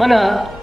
మన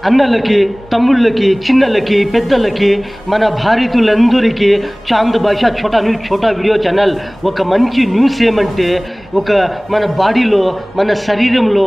అన్నలకి తమ్ముళ్ళకి చిన్నలకి పెద్దలకి మన భారతీయులందరికీ Chand Bhasha Chota news Chota video channel ఒక మంచి న్యూస్ ఏమంటే ఒక మన బాడీలో మన శరీరంలో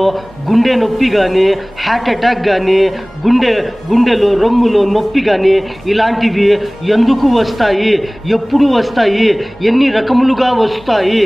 గుండె నొప్పి కానీ హార్ట్ అటాక్ కానీ గుండె గుండెలో రొమ్ములో నొప్పి కానీ ఇలాంటివి ఎందుకు వస్తాయి? ఎప్పుడు వస్తాయి? ఎన్ని రకములుగా వస్తాయి?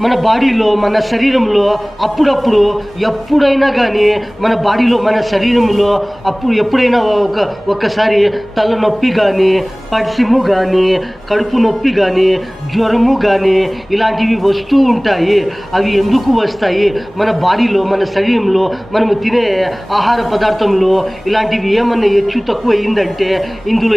మన బాడీలో మన శరీరంలో అప్పుడప్పుడు ఎప్పుడైనా కానీ మన బాడీలో మన శరీరంలో అప్పుడు ఎప్పుడైనా ఒక ఒక్కసారి తలనొప్పి కానీ పడిసిము కానీ కడుపు నొప్పి కానీ జ్వరము కానీ ఇలాంటివి వస్తూ ఉంటాయి. అవి ఎందుకు వస్తాయి? మన బాడీలో మన శరీరంలో మనము తినే ఆహార పదార్థంలో ఇలాంటివి ఏమైనా హెచ్చు తక్కువ అయ్యిందంటే ఇందులో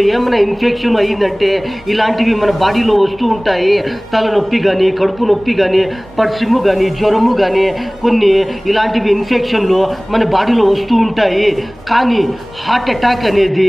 ఏమైనా ఇన్ఫెక్షన్ అయ్యిందంటే ఇలాంటివి మన బాడీలో వస్తూ ఉంటాయి. తలనొప్పి కానీ కడుపు నొప్పి నొప్పి కానీ పడిసిము కానీ జ్వరము కానీ కొన్ని ఇలాంటివి ఇన్ఫెక్షన్లు మన బాడీలో వస్తూ ఉంటాయి. కానీ హార్ట్ అటాక్ అనేది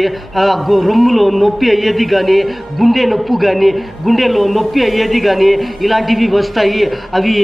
రొమ్ములో నొప్పి అయ్యేది కానీ గుండె నొప్పి కానీ గుండెలో నొప్పి అయ్యేది కానీ ఇలాంటివి వస్తాయి. అవి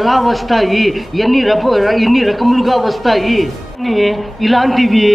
ఎలా వస్తాయి? ఎన్ని రక ఎన్ని రకములుగా వస్తాయి? ఇలాంటివి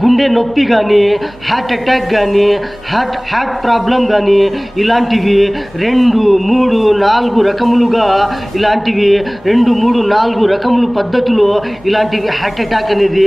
గుండె నొప్పి కానీ హార్ట్ అటాక్ కానీ హార్ట్ హార్ట్ ప్రాబ్లం కానీ ఇలాంటివి రెండు మూడు నాలుగు రకములుగా ఇలాంటివి రెండు మూడు నాలుగు రకములు పద్ధతులు ఇలాంటివి హార్ట్ అటాక్ అనేది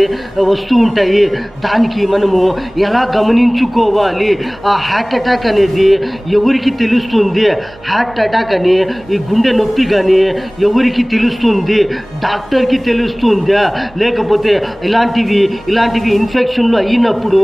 వస్తూ ఉంటాయి. దానికి మనము ఎలా గమనించుకోవాలి? ఆ హార్ట్ అటాక్ అనేది ఎవరికి తెలుస్తుంది? హార్ట్ అటాక్ అని ఈ గుండె నొప్పి కానీ ఎవరికి తెలుస్తుంది? డాక్టర్కి తెలుస్తుందా? లేకపోతే ఇలాంటివి ఇలాంటివి ఇన్ఫెక్షన్లు అయినప్పుడు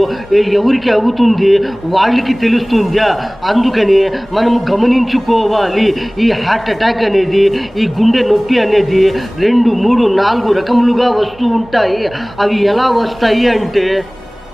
ఎవరికి అవుతుంది? వాళ్ళకి తెలుస్తుందా? అందుకని మనము గమనించుకోవాలి. ఈ హార్ట్ అటాక్ అనేది ఈ గుండె నొప్పి అనేది రెండు మూడు నాలుగు రకములుగా వస్తూ ఉంటాయి. అవి ఎలా వస్తాయి అంటే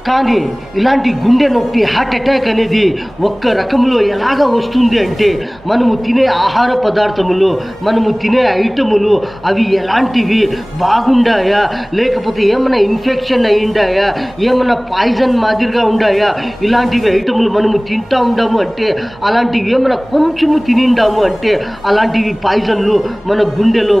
కానీ ఇలాంటి గుండె నొప్పి హార్ట్ అటాక్ అనేది ఒక్క రకంలో ఎలాగ వస్తుంది అంటే మనము తినే ఆహార పదార్థములు మనము తినే ఐటములు అవి ఎలాంటివి? బాగుండాయా? లేకపోతే ఏమైనా ఇన్ఫెక్షన్ అయ్యిండాయా? ఏమైనా పాయిజన్ మాదిరిగా ఉండాయా? ఇలాంటివి ఐటములు మనము తింటా ఉండాము అంటే అలాంటివి ఏమైనా కొంచెము తినిండాము అంటే అలాంటివి పాయిజన్లు మన గుండెలో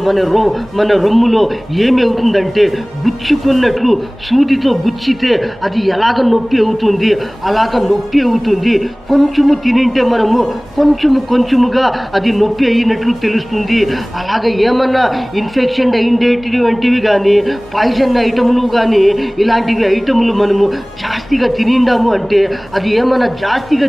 మన రొ మన రొమ్ములో ఏమి అవుతుందంటే గుచ్చుకున్నట్లు సూదితో గుచ్చితే అది ఎలాగ నొప్పి అవుతుంది అలాగ నొప్పి అవుతుంది. కొంచెము తినింటే మనము కొంచెము కొంచెముగా అది నొప్పి అయినట్లు తెలుస్తుంది. అలాగ ఏమన్నా ఇన్ఫెక్షన్ అయినటువంటివి కానీ పాయిజన్ ఐటములు కానీ ఇలాంటివి ఐటములు మనము జాస్తిగా తినిండాము అంటే అది ఏమన్నా జాస్తిగా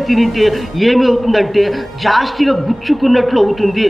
తినింటే ఏమి అవుతుందంటే జాస్తిగా గుచ్చుకున్నట్లు అవుతుంది.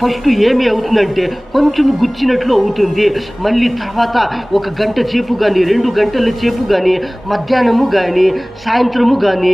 ఫస్ట్ ఏమి అవుతుందంటే కొంచెం గుచ్చినట్లు అవుతుంది. మళ్ళీ తర్వాత ఒక గంట సేపు కానీ రెండు గంటల సేపు కానీ మధ్యాహ్నము కానీ సాయంత్రము కానీ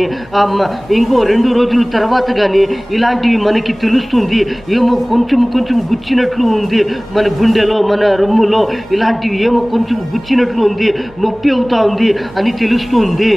ఇంకో రెండు రోజుల తర్వాత కానీ ఇలాంటివి మనకి తెలుస్తుంది. ఏమో కొంచెం కొంచెం గుచ్చినట్లు ఉంది మన గుండెలో మన రొమ్ములో. ఇలాంటివి ఏమో కొంచెం గుచ్చినట్లు ఉంది నొప్పి అవుతా ఉంది అని తెలుస్తుంది.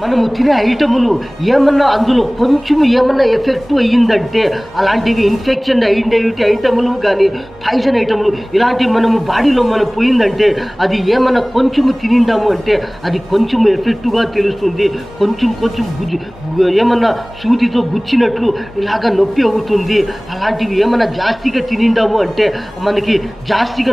మనము తినే ఐటములు ఏమన్నా అందులో కొంచెం ఏమన్నా ఎఫెక్ట్ అయ్యిందంటే అలాంటివి ఇన్ఫెక్షన్ అయ్యిండేవి ఐటములు కానీ పాయిజన్ ఐటములు ఇలాంటివి మనము బాడీలో మనం పోయిందంటే అది ఏమన్నా కొంచెము తినిండాము అంటే అది కొంచెం ఎఫెక్టుగా తెలుస్తుంది. కొంచెం కొంచెం గుజ్జు ఏమన్నా సూదితో గుచ్చినట్లు ఇలాగ నొప్పి అవుతుంది. అలాంటివి ఏమన్నా జాస్తిగా తినిండాము అంటే మనకి జాస్తిగా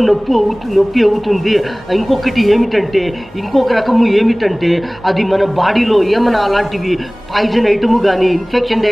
నొప్పి అవుతు నొప్పి అవుతుంది. ఇంకొకటి ఏమిటంటే ఇంకొక రకము ఏమిటంటే అది మన బాడీలో ఏమైనా అలాంటివి పాయిజన్ ఐటము కానీ ఇన్ఫెక్షన్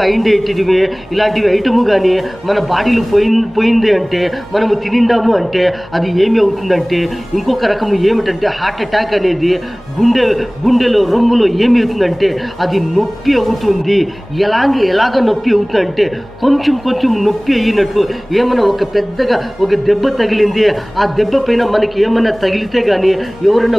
అయిండేటివి ఇలాంటివి ఐటము కానీ మన బాడీలో పోయి పోయింది అంటే మనము తినిండాము అంటే అది ఏమి అవుతుందంటే ఇంకొక రకము ఏమిటంటే హార్ట్ అటాక్ అనేది గుండె గుండెలో రొమ్ములో ఏమి అవుతుందంటే అది నొప్పి అవుతుంది. ఎలాగ ఎలాగ నొప్పి అవుతుందంటే కొంచెం కొంచెం నొప్పి అయినట్లు ఏమైనా ఒక పెద్దగా ఒక దెబ్బ తగిలింది ఆ దెబ్బ పైన మనకి ఏమైనా తగిలితే కానీ ఎవరైనా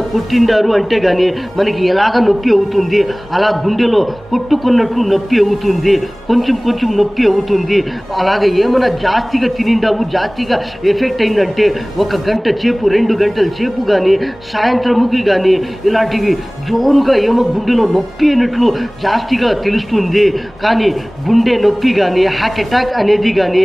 కొట్టిండారు అంటే కానీ మనకి ఎలాగ నొప్పి అవుతుంది. అలా గుండెలో కొట్టుకున్నట్లు నొప్పి అవుతుంది. కొంచెం కొంచెం నొప్పి అవుతుంది. అలాగే ఏమైనా జాస్తిగా తినిండాము జాస్తిగా ఎఫెక్ట్ అయిందంటే ఒక గంట చేపు రెండు గంటల చేపు కానీ సాయంత్రముకి కానీ ఇలాంటివి జోరుగా ఏమో గుండెలో నొప్పి అయినట్లు జాస్తిగా తెలుస్తుంది. కానీ గుండె నొప్పి కానీ హార్ట్ అటాక్ అనేది కానీ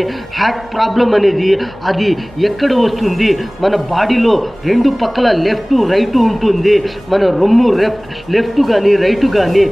హార్ట్ ప్రాబ్లం అనేది అది ఎక్కడ వస్తుంది? మన బాడీలో రెండు పక్కల లెఫ్ట్ రైట్ ఉంటుంది. మన రొమ్ము లెఫ్ట్ లెఫ్ట్ కానీ రైట్ కానీ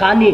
కానీ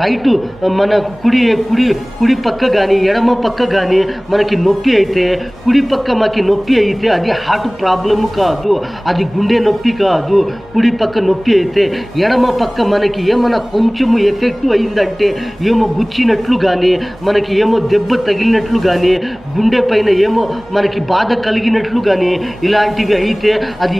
రైటు మన కుడి కుడి కుడి పక్క కానీ ఎడమ పక్క కానీ మనకి నొప్పి అయితే కుడి పక్క మాకి నొప్పి అయితే అది హార్ట్ ప్రాబ్లము కాదు అది గుండె నొప్పి కాదు. కుడి పక్క నొప్పి అయితే ఎడమ పక్క మనకి ఏమైనా కొంచెము ఎఫెక్ట్ అయిందంటే ఏమో గుచ్చినట్లు కానీ మనకి ఏమో దెబ్బ తగిలినట్లు కానీ గుండె పైన ఏమో మనకి బాధ కలిగినట్లు కానీ ఇలాంటివి అయితే అది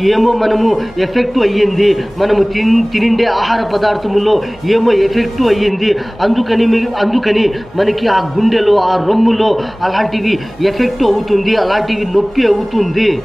ఏమో మనము ఎఫెక్ట్ అయ్యింది. మనము తిన్ తినిండే ఆహార పదార్థములో ఏమో ఎఫెక్ట్ అయ్యింది. అందుకని అందుకని మనకి ఆ గుండెలో ఆ రొమ్ములో అలాంటివి ఎఫెక్ట్ అవుతుంది అలాంటివి నొప్పి అవుతుంది.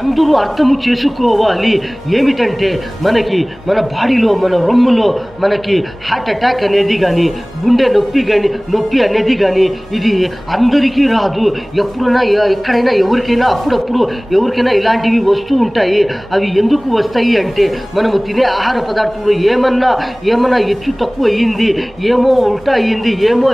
అందరూ అర్థము చేసుకోవాలి. ఏమిటంటే మనకి మన బాడీలో మన రొమ్ములో మనకి హార్ట్ అటాక్ అనేది కానీ గుండె నొప్పి కానీ నొప్పి అనేది కానీ ఇది అందరికీ రాదు. ఎప్పుడైనా ఎక్కడైనా ఎవరికైనా అప్పుడప్పుడు ఎవరికైనా ఇలాంటివి వస్తూ ఉంటాయి. అవి ఎందుకు వస్తాయి అంటే మనము తినే ఆహార పదార్థంలో ఏమన్నా ఏమన్నా హెచ్చు తక్కువ అయ్యింది ఏమో ఉల్టా అయ్యింది ఏమో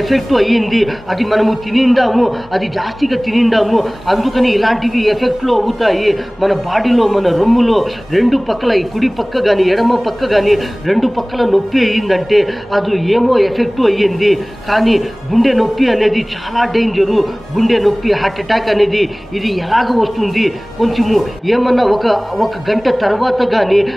ఎఫెక్ట్ అయ్యింది అది మనము తినిండాము అది జాస్తిగా తినిండాము అందుకని ఇలాంటివి ఎఫెక్ట్లు అవుతాయి. మన బాడీలో మన రొమ్ములో రెండు పక్కల ఈ కుడి పక్క కానీ ఎడమ పక్క కానీ రెండు పక్కల నొప్పి అయ్యిందంటే అది ఏమో ఎఫెక్ట్ అయ్యింది. కానీ గుండె నొప్పి అనేది చాలా డేంజరు. గుండె నొప్పి హార్ట్ అటాక్ అనేది ఇది ఎలాగ వస్తుంది? కొంచెము ఏమన్నా ఒక ఒక గంట తర్వాత కానీ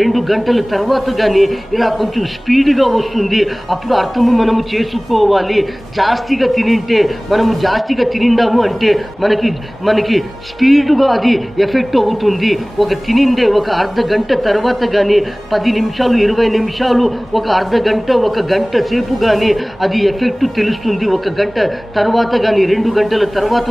రెండు గంటల తర్వాత కానీ ఇలా కొంచెం స్పీడ్గా వస్తుంది. అప్పుడు అర్థము మనము చేసుకోవాలి. జాస్తిగా తినింటే మనము జాస్తిగా తినిండాము అంటే మనకి మనకి స్పీడ్గా అది ఎఫెక్ట్ అవుతుంది. ఒక తినిండే ఒక అర్ధ గంట తర్వాత కానీ పది నిమిషాలు ఇరవై నిమిషాలు ఒక అర్ధ గంట ఒక గంట సేపు కానీ అది ఎఫెక్ట్ తెలుస్తుంది. ఒక గంట తర్వాత కానీ రెండు గంటల తర్వాత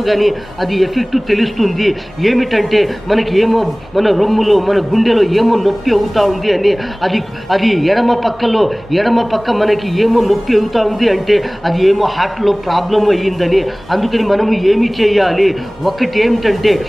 కానీ అది ఎఫెక్ట్ తెలుస్తుంది. ఏమిటంటే మనకి ఏమో మన రొమ్ములో మన గుండెలో ఏమో నొప్పి అవుతా ఉంది అని అది అది ఎడమ పక్కలో ఎడమ పక్క మనకి ఏమో నొప్పి అవుతా ఉంది అంటే అది ఏమో హార్ట్లో ప్రాబ్లం అయ్యిందని. అందుకని మనము ఏమి చేయాలి? ఒకటి ఏమిటంటే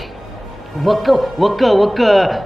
ఒక్క ఒక్క ఒక్క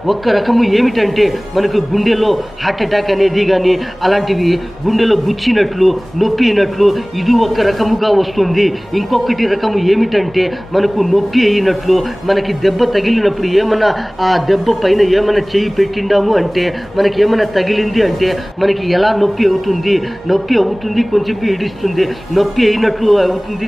ఒక్క రకము ఏమిటంటే మనకు గుండెలో హార్ట్ అటాక్ అనేది కానీ అలాంటివి గుండెలో గుచ్చినట్లు నొప్పినట్లు ఇది ఒక రకముగా వస్తుంది. ఇంకొకటి రకము ఏమిటంటే మనకు నొప్పి అయినట్లు మనకి దెబ్బ తగిలినప్పుడు ఏమన్నా ఆ దెబ్బ పైన ఏమైనా చేయి పెట్టిండాము అంటే మనకి ఏమైనా తగిలింది అంటే మనకి ఎలా నొప్పి అవుతుంది? నొప్పి అవుతుంది కొంచెం ఇడిస్తుంది నొప్పి అయినట్లు అవుతుంది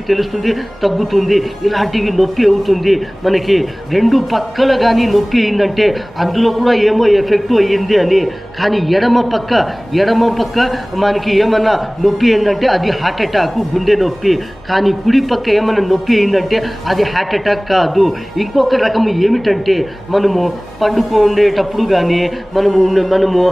తెలుస్తుంది తగ్గుతుంది. ఇలాంటివి నొప్పి అవుతుంది. మనకి రెండు పక్క పక్కల కానీ నొప్పి అయిందంటే అందులో కూడా ఏమో ఎఫెక్ట్ అయ్యింది అని. కానీ ఎడమ పక్క ఎడమ పక్క మనకి ఏమన్నా నొప్పి అయిందంటే అది హార్ట్ అటాక్ గుండె నొప్పి. కానీ కుడి పక్క ఏమన్నా నొప్పి అయిందంటే అది హార్ట్ అటాక్ కాదు. ఇంకొక రకం ఏమిటంటే మనము పండుకుండేటప్పుడు కానీ మనము మనము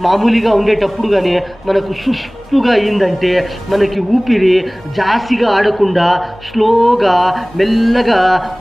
మామూలుగా ఉండేటప్పుడు కానీ మనకు సుష్ సుస్తుగా అయిందంటే మనకి ఊపిరి జాస్తిగా ఆడకుండా స్లోగా మెల్లగా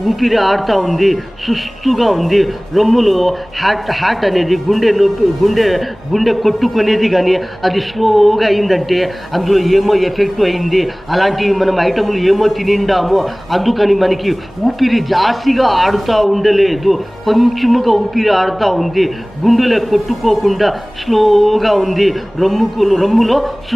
ఊపిరి ఆడుతూ ఉంది సుస్తుగా ఉంది. రొమ్ములో హ్యాట్ హ్యాట్ అనేది గుండె నొప్పి గుండె గుండె కొట్టుకునేది కానీ అది స్లోగా అయిందంటే అందులో ఏమో ఎఫెక్ట్ అయింది. అలాంటివి మనం ఐటములు ఏమో తినిండామో అందుకని మనకి ఊపిరి జాస్తిగా ఆడుతూ ఉండలేదు. కొంచెముగా ఊపిరి ఆడుతూ ఉంది. గుండెలే కొట్టుకోకుండా స్లోగా ఉంది. రొమ్ముకు రొమ్ములో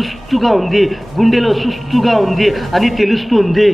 సుస్తుగా ఉంది గుండెలో సుస్తుగా ఉంది అని తెలుస్తుంది.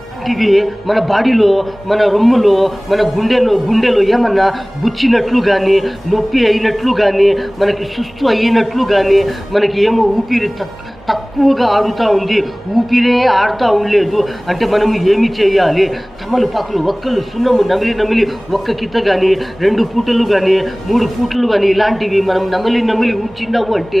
ఇవి మన బాడీలో మన రొమ్ములో మన గుండెలో గుండెలో ఏమన్నా గుచ్చినట్లు కానీ నొప్పి అయినట్లు కానీ మనకి సుస్తు అయినట్లు కానీ మనకి ఏమో ఊపిరి తక్ తక్కువగా ఆడుతూ ఉంది ఊపిరే ఆడుతూ ఉండలేదు. అంటే మనము ఏమి చేయాలి? తమలపాకులు ఒక్కలు సున్నము నమిలి నమిలి ఒక్క కిత కానీ రెండు పూటలు కానీ మూడు పూటలు కానీ ఇలాంటివి మనం నమిలి నమిలి ఉంచినాము అంటే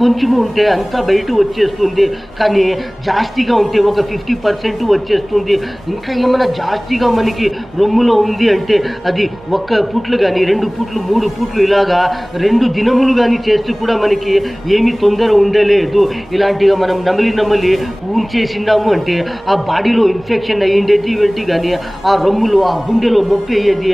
కొంచెము ఉంటే అంతా బయట వచ్చేస్తుంది. కానీ జాస్తిగా ఉంటే ఒక ఫిఫ్టీ పర్సెంట్ వచ్చేస్తుంది. ఇంకా ఏమైనా జాస్తిగా మనకి రొమ్ములో ఉంది అంటే అది ఒక్క పూట్లు కానీ రెండు పూట్లు మూడు పూట్లు ఇలాగా రెండు దినములు కానీ చేస్తూ కూడా మనకి ఏమీ తొందర ఉండలేదు. ఇలాంటి ఇలాంటిగా మనం నమిలి నమిలి ఉంచేసినాము అంటే ఆ బాడీలో ఇన్ఫెక్షన్ అయ్యిండేది ఏంటి కానీ ఆ రొమ్ములో ఆ గుండెలో నొప్పి అయ్యేది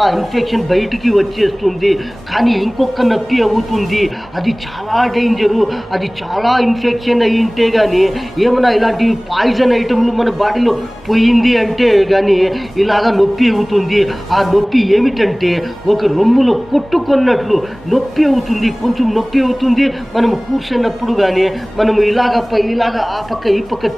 ఆ ఇన్ఫెక్షన్ బయటికి వచ్చేస్తుంది కానీ ఇంకొక నొప్పి అవుతుంది. అది చాలా డేంజరు. అది చాలా ఇన్ఫెక్షన్ అయ్యింటే కానీ ఏమైనా ఇలాంటి పాయిజన్ ఐటమ్లు మన బాడీలో పోయింది అంటే కానీ ఇలాగ నొప్పి అవుతుంది. ఆ నొప్పి ఏమిటంటే ఒక రొమ్ములో కొట్టుకున్నట్లు నొప్పి అవుతుంది కొంచెం నొప్పి అవుతుంది మనం కూర్చున్నప్పుడు కానీ మనం ఇలా ఇలాగ ఇలాగ ఆ పక్క ఈ పక్క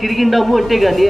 తిరిగిండాము అంటే కానీ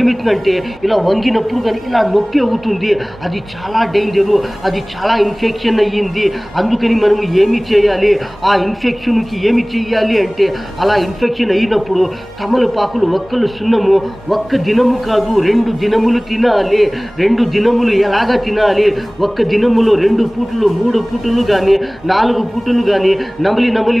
ఏమిటంటే ఇలా వంగినప్పుడు కానీ ఇలా నొప్పి అవుతుంది. అది చాలా డేంజరు అది చాలా ఇన్ఫెక్షన్ అయ్యింది. అందుకని మనం ఏమి చేయాలి? ఆ ఇన్ఫెక్షన్కి ఏమి చేయాలి అంటే అలా ఇన్ఫెక్షన్ అయినప్పుడు తమలపాకులు ఒక్కలు సున్నము ఒక్క దినము కాదు రెండు దినములు తినాలి. రెండు దినములు ఎలాగా తినాలి? ఒక్క దినములో రెండు పూటలు మూడు పూటలు కానీ నాలుగు పూటలు కానీ నమలి నమలి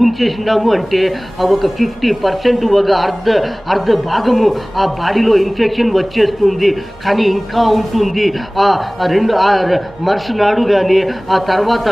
ఊంచేసినాము అంటే ఆ ఒక ఫిఫ్టీ పర్సెంట్ ఒక అర్ధ అర్ధ భాగము ఆ బాడీలో ఇన్ఫెక్షన్ వచ్చేస్తుంది. కానీ ఇంకా ఉంటుంది. ఆ రెండు ఆ రె- మరుసనాడు కానీ ఆ తర్వాత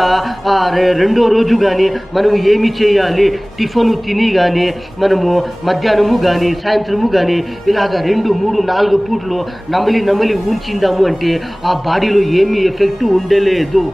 ఆ రెండో రోజు కానీ మనము ఏమి చేయాలి? టిఫను తిని కానీ మనము మధ్యాహ్నము కానీ సాయంత్రము కానీ ఇలాగ రెండు మూడు నాలుగు పూటలు నమలి నమలి ఉంచిందాము అంటే ఆ బాడీలో ఏమీ ఎఫెక్ట్ ఉండలేదు.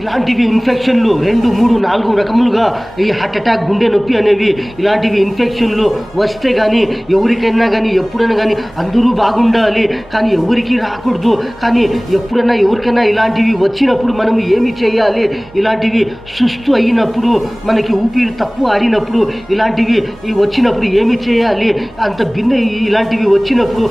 ఇలాంటివి ఇన్ఫెక్షన్లు రెండు మూడు నాలుగు రకములుగా ఈ హార్ట్ అటాక్ గుండె నొప్పి అనేవి ఇలాంటివి ఇన్ఫెక్షన్లు వస్తే కానీ ఎవరికైనా కానీ ఎప్పుడైనా కానీ అందరూ బాగుండాలి. కానీ ఎవరికి రాకూడదు. కానీ ఎప్పుడైనా ఎవరికైనా ఇలాంటివి వచ్చినప్పుడు మనం ఏమి చేయాలి? ఇలాంటివి సుస్తు అయినప్పుడు మనకి ఊపిరి తక్కువ ఆడినప్పుడు ఇలాంటివి వచ్చినప్పుడు ఏమి చేయాలి? అంత భిన్న ఇలాంటివి వచ్చినప్పుడు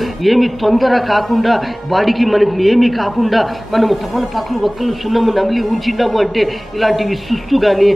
ఏమి తొందర కాకుండా బాడీకి మనకి ఏమీ కాకుండా మనము తమలపాకులు ఒక్కలు సున్నము నమిలి ఉంచి తిన్నాము అంటే ఇలాంటివి సుస్తు కానీ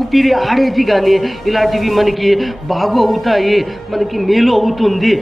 ఊపిరి ఆడేది కానీ ఇలాంటివి మనకి బాగు అవుతాయి మనకి మేలు అవుతుంది.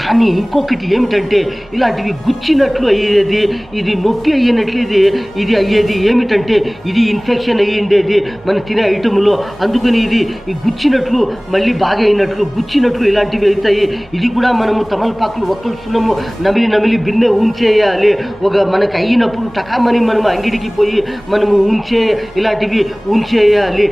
కానీ ఇంకొకటి ఏమిటంటే ఇలాంటివి గుచ్చినట్లు అయ్యేది ఇది నొప్పి అయ్యినట్లు ఇది ఇది అయ్యేది ఏమిటంటే ఇది ఇన్ఫెక్షన్ అయ్యిండేది మన తినే ఐటెంలో. అందుకని ఇది ఈ గుచ్చినట్లు మళ్ళీ బాగా అయినట్లు గుచ్చినట్లు ఇలాంటివి అవుతాయి. ఇది కూడా మనము తమలపాకులు ఒక్కలుస్తున్నాము నమిలి నమిలి బిన్నె ఉంచేయాలి ఒక మనకు అయినప్పుడు టకామని మనము అంగిడికి పోయి మనము ఉంచే ఇలాంటివి ఉంచేయాలి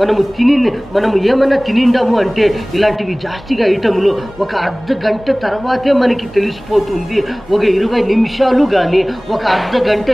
మనము తిని మనము ఏమన్నా తినిండాము అంటే ఇలాంటివి జాస్తిగా ఐటెంలు ఒక అర్ధ గంట తర్వాత మనకి తెలిసిపోతుంది. ఒక ఇరవై నిమిషాలు కానీ ఒక అర్ధ గంట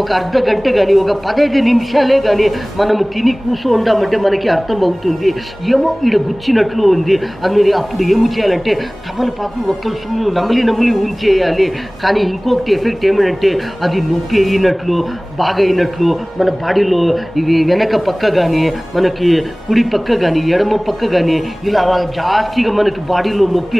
ఒక అర్ధ గంట కానీ ఒక పదహైదు నిమిషాలే కానీ మనం తిని కూర్చో ఉండామంటే మనకి అర్థం అవుతుంది ఏమో ఈడ గుచ్చినట్లు ఉంది. అన్నది అప్పుడు ఏమి చేయాలంటే తమలపాకు ఒక్కరు సుమ్ము నమలి నమలి ఉంచేయాలి. కానీ ఇంకొకటి ఎఫెక్ట్ ఏమిటంటే అది నొప్పి అయినట్లు బాగా అయినట్లు మన బాడీలో ఇవి వెనక పక్క కానీ మనకి కుడి పక్క కానీ ఎడమ పక్క కానీ ఇలా జాస్తిగా మనకి బాడీలో నొప్పి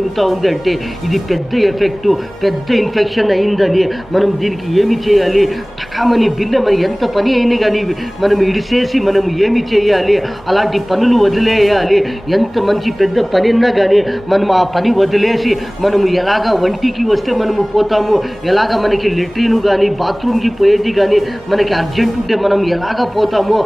అవుతా ఉంది అంటే ఇది పెద్ద ఎఫెక్ట్ పెద్ద ఇన్ఫెక్షన్ అయిందని మనం దీనికి ఏమి చేయాలి? టకామని భిన్న మరి ఎంత పని అయినా కానీ మనం ఇడిసేసి మనం ఏమి చేయాలి? అలాంటి పనులు వదిలేయాలి. ఎంత మంచి పెద్ద పని అన్నా కానీ మనం ఆ పని వదిలేసి మనము ఎలాగా వంటికి వస్తే మనము పోతాము? ఎలాగ మనకి లెట్రిన్ కానీ బాత్రూమ్కి పోయేది కానీ మనకి అర్జెంట్ ఉంటే మనం ఎలాగ పోతామో?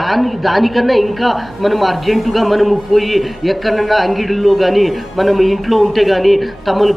దాని దానికన్నా ఇంకా మనం అర్జెంటుగా మనము పోయి ఎక్కడన్నా అంగిడిలో కానీ మనం ఇంట్లో ఉంటే కానీ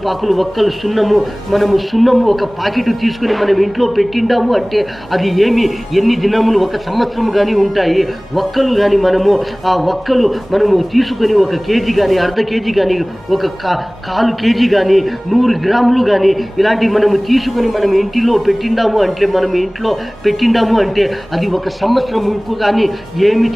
పాకులు ఒక్కలు సున్నము మనము సున్నము ఒక పాకెట్ తీసుకుని మనం ఇంట్లో పెట్టిండాము అంటే అది ఏమి ఎన్ని దినములు ఒక సంవత్సరం కానీ ఉంటాయి. ఒక్కలు కానీ మనము ఆ ఒక్కలు మనము తీసుకొని ఒక కేజీ కానీ అర్ధ కేజీ కానీ ఒక కా కాలు కేజీ కానీ నూరు గ్రాములు కానీ ఇలాంటివి మనము తీసుకొని మనం ఇంటిలో పెట్టిండాము అంటే మనం ఇంట్లో పెట్టిండాము అంటే అది ఒక సంవత్సరం కానీ ఏమి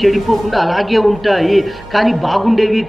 చెడిపోకుండా అలాగే ఉంటాయి. కానీ బాగుండేవి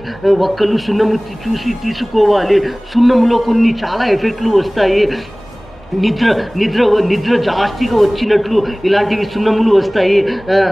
ఒక్కలు సున్నము చూసి తీసుకోవాలి. సున్నములో కొన్ని కొన్ని చాలా ఎఫెక్ట్లు వస్తాయి. నిద్ర నిద్ర నిద్ర జాస్తిగా వచ్చినట్లు ఇలాంటివి సున్నములు వస్తాయి.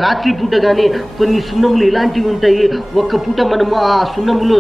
రాత్రిపూట కానీ కొన్ని సున్నములు ఇలాంటివి ఉంటాయి. ఒక్క పూట మనము ఆ సున్నములు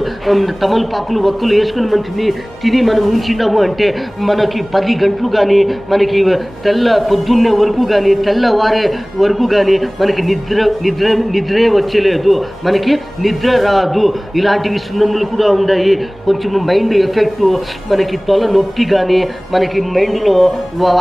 తమలపాకులు ఒక్కలు వేసుకొని మనం తిని తిని మనం ఉంచినాము అంటే మనకి పది గంటలు కానీ మనకి తెల్ల పొద్దున్నే వరకు కానీ తెల్లవారే వరకు కానీ మనకి నిద్ర నిద్ర నిద్రే వచ్చలేదు. మనకి నిద్ర రాదు. ఇలాంటివి సున్నములు కూడా ఉన్నాయి కొంచెం మైండ్ ఎఫెక్ట్ మనకి తొల నొప్పి కానీ మనకి మైండ్లో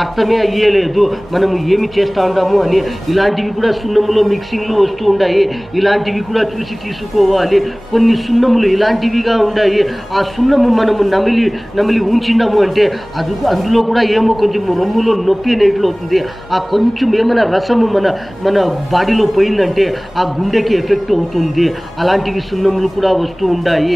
అర్థమే అయ్యలేదు. మనం ఏమి చేస్తూ ఉంటాము అని ఇలాంటివి కూడా సున్నములో మిక్సింగ్లు వస్తూ ఉన్నాయి ఇలాంటివి కూడా చూసి తీసుకోవాలి. కొన్ని సున్నములు ఇలాంటివిగా ఉన్నాయి ఆ సున్నము మనము నమిలి నమిలి ఉంచినాము అంటే అది అందులో కూడా ఏమో కొంచెం రొమ్ములో నొప్పి అనేట్లు అవుతుంది. ఆ కొంచెం ఏమైనా రసము మన మన బాడీలో పోయిందంటే ఆ గుండెకి ఎఫెక్ట్ అవుతుంది. అలాంటివి సున్నములు కూడా వస్తూ ఉన్నాయి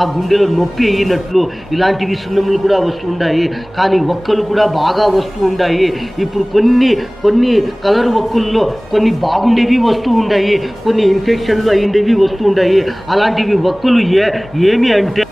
ఆ గుండెలో నొప్పి అయినట్లు ఇలాంటివి సున్నములు కూడా వస్తూ ఉన్నాయి కానీ ఒక్కలు కూడా బాగా వస్తూ ఉన్నాయి ఇప్పుడు కొన్ని కొన్ని కలర్ వక్కుల్లో కొన్ని బాగుండేవి వస్తూ ఉన్నాయి కొన్ని ఇన్ఫెక్షన్లు అయ్యిండేవి వస్తూ ఉన్నాయి అలాంటివి వక్కులు ఏ ఏమి అంటే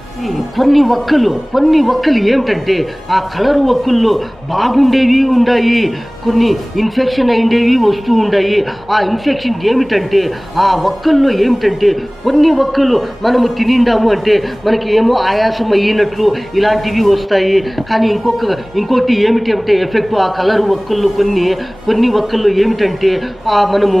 కొన్ని ఒక్కలు కొన్ని ఒక్కలు ఏమిటంటే ఆ కలర్ ఒక్కల్లో బాగుండేవి ఉన్నాయి కొన్ని ఇన్ఫెక్షన్ అయిండేవి వస్తూ ఉన్నాయి ఆ ఇన్ఫెక్షన్ ఏమిటంటే ఆ ఒక్కల్లో ఏమిటంటే కొన్ని ఒక్కలు మనము తినిండాము అంటే మనకి ఏమో ఆయాసం అయినట్లు ఇలాంటివి వస్తాయి. కానీ ఇంకొక ఇంకోటి ఏమిటి అంటే ఎఫెక్ట్ ఆ కలర్ ఒక్కళ్ళు కొన్ని కొన్ని ఒక్కళ్ళు ఏమిటంటే ఆ మనము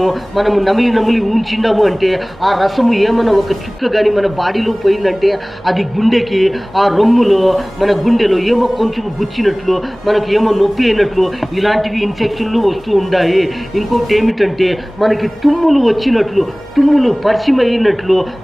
మనము నమిలి నమిలి ఉంచిండాము అంటే ఆ రసము ఏమైనా ఒక చుక్క కానీ మన బాడీలో పోయిందంటే అది గుండెకి ఆ రొమ్ములో మన గుండెలో ఏమో కొంచెం గుచ్చినట్లు మనకు ఏమో నొప్పి అయినట్లు ఇలాంటివి ఇన్ఫెక్షన్లు వస్తూ ఉన్నాయి ఇంకోటి ఏమిటంటే మనకి తుమ్ములు వచ్చినట్లు తుమ్ములు పరిచయం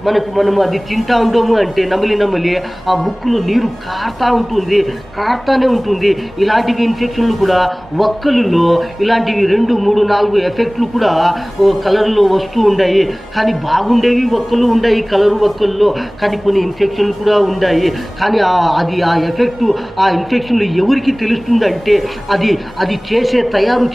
మనకు మనం అది తింటా ఉండము అంటే నమలి నమలి ఆ ముక్కులో నీరు కారుతా ఉంటుంది కారుతానే ఉంటుంది. ఇలాంటివి ఇన్ఫెక్షన్లు కూడా ఒక్కలులో ఇలాంటివి రెండు మూడు నాలుగు ఎఫెక్ట్లు కూడా ఓ కలర్లో వస్తూ ఉన్నాయి కానీ బాగుండేవి ఒక్కలు ఉన్నాయి కలరు ఒక్కల్లో కానీ కొన్ని ఇన్ఫెక్షన్లు కూడా ఉన్నాయి కానీ అది ఆ ఎఫెక్ట్ ఆ ఇన్ఫెక్షన్లు ఎవరికి తెలుస్తుంది అంటే అది అది చేసే తయారు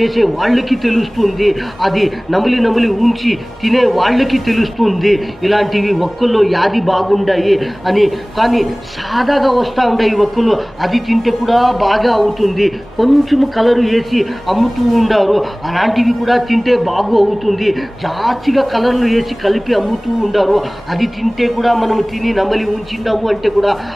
చేసే వాళ్ళకి తెలుస్తుంది. అది నమిలి నమిలి ఉంచి తినే వాళ్ళకి తెలుస్తుంది. ఇలాంటివి ఒక్కళ్ళు యాది బాగుండాయి అని. కానీ సాదాగా వస్తూ ఉంటాయి ఒక్కళ్ళు అది తింటే కూడా బాగా అవుతుంది. కొంచెం కలరు వేసి అమ్ముతూ ఉండారు. అలాంటివి కూడా తింటే బాగు అవుతుంది. జాస్తిగా కలర్లు వేసి కలిపి అమ్ముతూ ఉండారు. అది తింటే కూడా మనం తిని నమలి ఉంచిందాము అంటే కూడా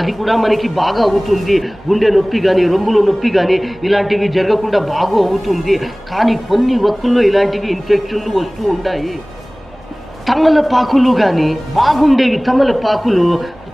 అది కూడా మనకి బాగా అవుతుంది. గుండె నొప్పి కానీ రొమ్ముల నొప్పి కానీ ఇలాంటివి జరగకుండా బాగు అవుతుంది. కానీ కొన్ని వక్కుల్లో ఇలాంటివి ఇన్ఫెక్షన్లు వస్తూ ఉంటాయి. తమలపాకులు కానీ బాగుండేవి తమలపాకులు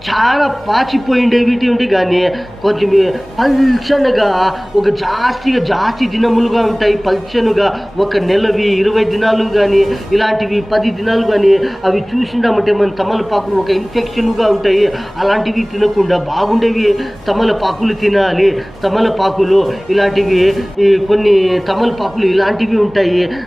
చాలా పాచిపోయిండేవిటి ఉంటే కానీ కొంచెం పల్చనగా ఒక జాస్తిగా జాస్తి దినములుగా ఉంటాయి పల్చనుగా ఒక నెలవి ఇరవై దినాలు కానీ ఇలాంటివి పది దినాలు కానీ అవి చూసిండామంటే మన తమలపాకులు ఒక ఇన్ఫెక్షన్గా ఉంటాయి. అలాంటివి తినకుండా బాగుండేవి తమలపాకులు తినాలి. తమలపాకులు ఇలాంటివి ఈ కొన్ని తమలపాకులు ఇలాంటివి ఉంటాయి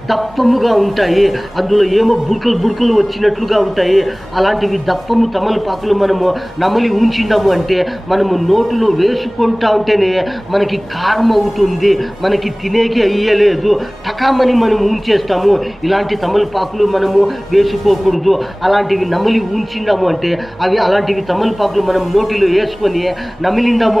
దప్పముగా ఉంటాయి. అందులో ఏమో బుడకలు బుడకలు వచ్చినట్లుగా ఉంటాయి. అలాంటివి దప్పము తమలపాకులు మనము నమలి ఉంచిందాము అంటే మనము నోటులో వేసుకుంటా ఉంటేనే మనకి కారం అవుతుంది మనకి తినేకి అయ్యలేదు. టకామని మనం ఉంచేస్తాము. ఇలాంటి తమలపాకులు మనము వేసుకోకూడదు. అలాంటివి నమిలి ఉంచిందాము అంటే అవి అలాంటివి తమలపాకులు మనం నోటిలో వేసుకొని నమిలిందాము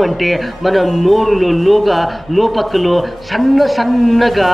అంటే మన నోరులో లోగా లోపక్కలో సన్న సన్నగా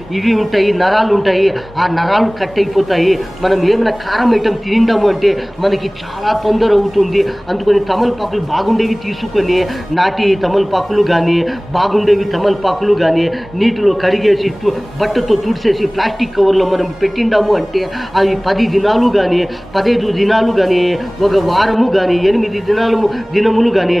ఇవి ఉంటాయి నరాలు ఉంటాయి. ఆ నరాలు కట్ అయిపోతాయి. మనం ఏమైనా కారం ఐటమ్ తినిందాము అంటే మనకి చాలా తొందర అవుతుంది అందుకని తమలపాకులు బాగుండేవి తీసుకొని నాటి తమలపాకులు కానీ బాగుండేవి తమలపాకులు కానీ నీటిలో కడిగేసి తు- బట్టతో తుడిసేసి ప్లాస్టిక్ కవర్లో మనం పెట్టిండాము అంటే అవి పది దినాలు కానీ పదహైదు దినాలు కానీ ఒక వారము కానీ ఎనిమిది దినాలు దినములు కానీ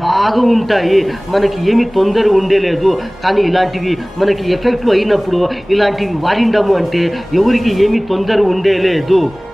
బాగా ఉంటాయి. మనకి ఏమి తొందర ఉండేలేదు. కానీ ఇలాంటివి మనకి ఎఫెక్ట్లు అయినప్పుడు ఇలాంటివి వాడిండాము అంటే ఎవరికి ఏమి తొందర ఉండేలేదు.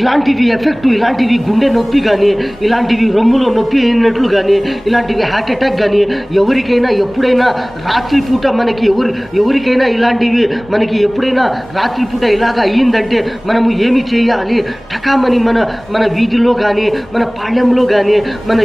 ఇలాంటివి ఎఫెక్ట్ ఇలాంటివి గుండె నొప్పి కానీ ఇలాంటివి రొమ్ములో నొప్పి అయినట్లు కానీ ఇలాంటివి హార్ట్ అటాక్ కానీ ఎవరికైనా ఎప్పుడైనా రాత్రిపూట మనకి ఎవరి ఎవరికైనా ఇలాంటివి మనకి ఎప్పుడైనా రాత్రిపూట ఇలాగ అయ్యిందంటే మనము ఏమి చేయాలి? టకామని మన మన వీధిలో కానీ మన పాళ్యంలో కానీ మన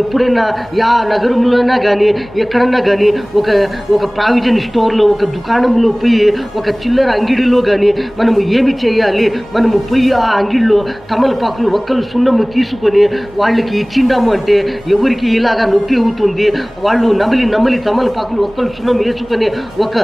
ఎప్పుడైనా యా నగరంలోనా కానీ ఎక్కడన్నా కానీ ఒక ఒక ప్రావిజన్ స్టోర్లో ఒక దుకాణంలో పోయి ఒక చిల్లర అంగిడిలో కానీ మనము ఏమి చేయాలి? మనము పోయి ఆ అంగిడిలో తమలపాకులు ఒక్కలు సున్నము తీసుకొని వాళ్ళకి ఇచ్చిండాము అంటే ఎవరికి ఇలాగా నొప్పి అవుతుంది? వాళ్ళు నమిలి నమిలి తమలపాకులు ఒక్కలు సున్నం వేసుకొని ఒక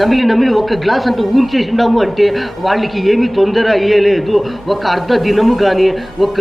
నమిలి నమిలి ఒక గ్లాస్ అంతా ఊంచేసిండాము అంటే వాళ్ళకి ఏమీ తొందర అయ్యలేదు. ఒక అర్ధ దినము కానీ ఒక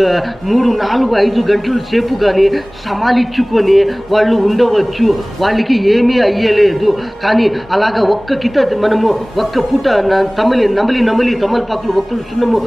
మూడు నాలుగు ఐదు గంటల సేపు కానీ సమాలిచ్చుకొని వాళ్ళు ఉండవచ్చు. వాళ్ళకి ఏమీ అయ్యలేదు. కానీ అలాగా ఒక్క కిత మనము ఒక్క పూట తమలి తమిలి నమిలి నమిలి తమలపాకులు ఒక్కరు సున్నము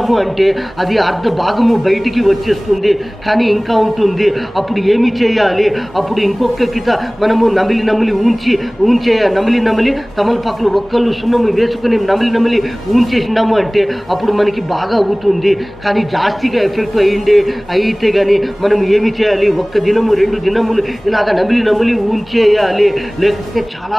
ఉంచిండాము అంటే అది అర్ధ భాగము బయటికి వచ్చేస్తుంది కానీ ఇంకా ఉంటుంది. అప్పుడు ఏమి చేయాలి? అప్పుడు ఇంకొక కిత మనము నమిలి నమిలి ఊంచి ఊంచే నమిలి నమిలి తమలపాకులు ఒక్కళ్ళు సున్నము వేసుకుని నమిలి నమిలి ఊంచేసినాము అంటే అప్పుడు మనకి బాగా అవుతుంది కానీ జాస్తిగా ఎఫెక్ట్ అయ్యిండే అయితే కానీ మనం ఏమి చేయాలి? ఒక్క దినము రెండు దినములు ఇలాగ నమిలి నమిలి ఊంచేయాలి. లేకపోతే చాలా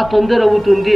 తొందర అవుతుంది.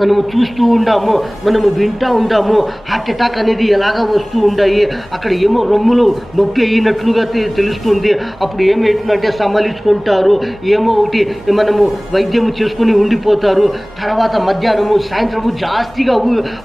మనము చూస్తూ ఉండాము మనము వింటూ ఉండాము హార్ట్ అటాక్ అనేది ఎలాగ వస్తూ ఉండాయి అక్కడ ఏమో రొమ్ములు నొప్పి అయినట్లుగా తెలుస్తుంది. అప్పుడు ఏమవుతుందంటే సమాలించుకుంటారు ఏమో ఒకటి మనము వైద్యము చేసుకుని ఉండిపోతారు. తర్వాత మధ్యాహ్నము సాయంత్రము జాస్తిగా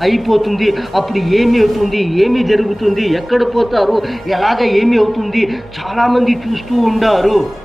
అయిపోతుంది. అప్పుడు ఏమి అవుతుంది ఏమి జరుగుతుంది ఎక్కడ పోతారు ఎలాగ ఏమి అవుతుంది చాలామంది చూస్తూ ఉండారు.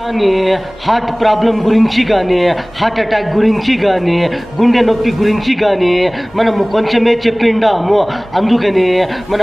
కానీ హార్ట్ ప్రాబ్లం గురించి కానీ హార్ట్ అటాక్ గురించి కానీ గుండె నొప్పి గురించి కానీ మనము కొంచెమే చెప్పిండాము. అందుకని మన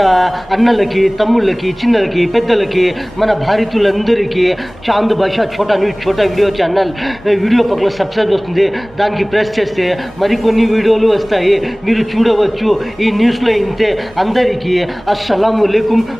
అన్నలకి తమ్ముళ్ళకి చిన్నలకి పెద్దలకి మన భారతీయులందరికీ Chand Bhasha Chota news Chota video channel video పక్కన సబ్స్క్రైబ్ వస్తుంది. దానికి ప్రెస్ చేస్తే మరికొన్ని వీడియోలు వస్తాయి. మీరు చూడవచ్చు. ఈ న్యూస్లో ఇంతే. అందరికీ అస్సలం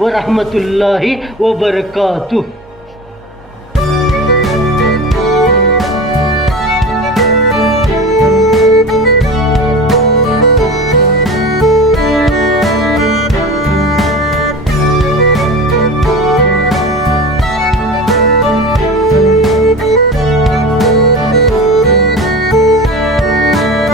వరహమతుల్లాహి వబర్కాతు.